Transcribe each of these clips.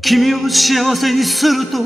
君を幸せにすると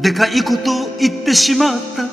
でかいことを言ってしまった。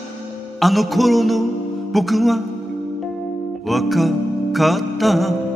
あの頃の僕は若かった。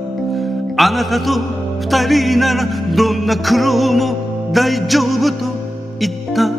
あなたと二人ならどんな苦労も大丈夫と言った。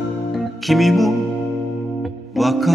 君も若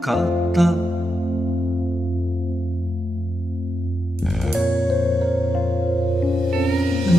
かった。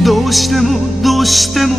どうしてもどうしても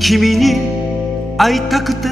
君に会いたくて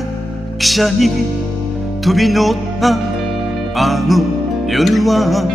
汽車に飛び乗ったあの夜は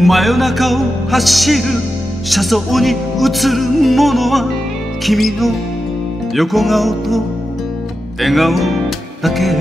真夜中を走る車窓に映るものは君の横顔と笑顔だけ。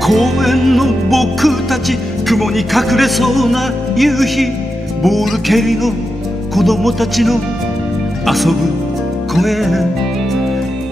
公園の僕たち雲に隠れそうな夕日。ボール蹴りの子供たちの遊ぶ声。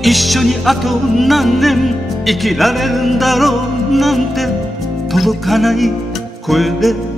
一緒にあと何年生きられるんだろうなんて届かない声で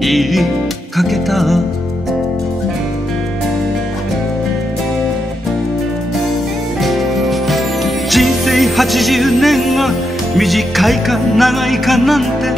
言いかけた。人生80年は短いか長いかなんて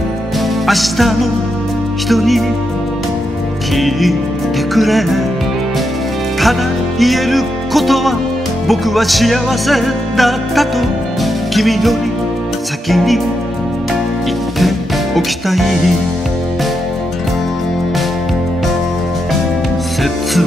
明日の人に聞いてくれ。ただ言えることは僕は幸せだったと君より先に言っておきたい。切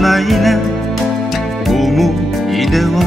ないね。思い出は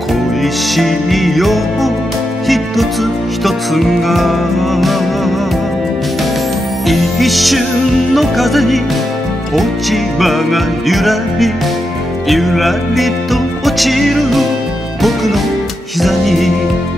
恋しいよ一つ一つが一瞬の風に落ち葉がゆらりゆらりと落ちる僕の膝に。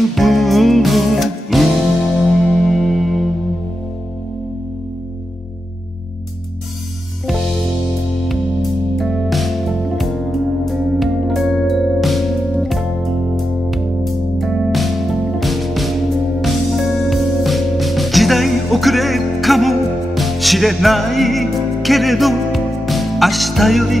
代遅れかもしれないけれど明日より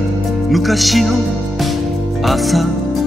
昔の朝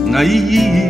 がいい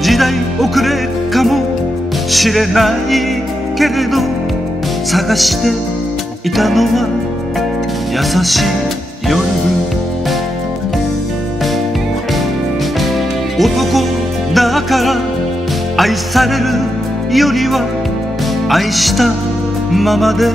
時代遅れかもしれないけれど探していたのは優しい夜男だから愛されるよりは愛したままで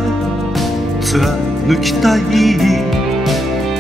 貫きたい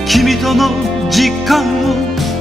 君との時間を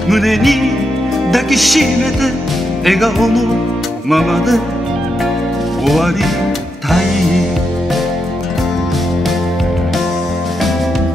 胸に抱きしめて笑顔のままで終わりたい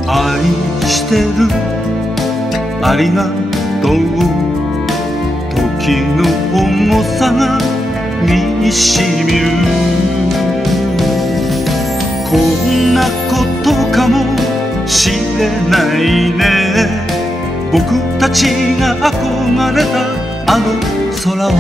愛してるありがとう時の重さが身にしみるちが憧れたあの空は、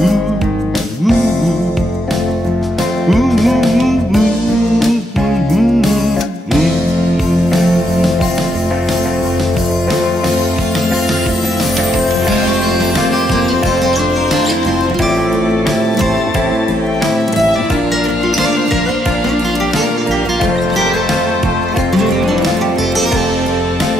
うんうん。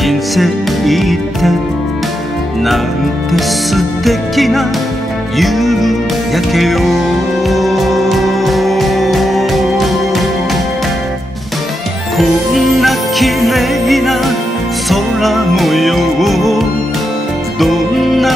人生ってなんて素敵な夕焼けよ。こんな綺麗な空模様どんな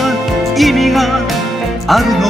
意味があるの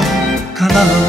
かな。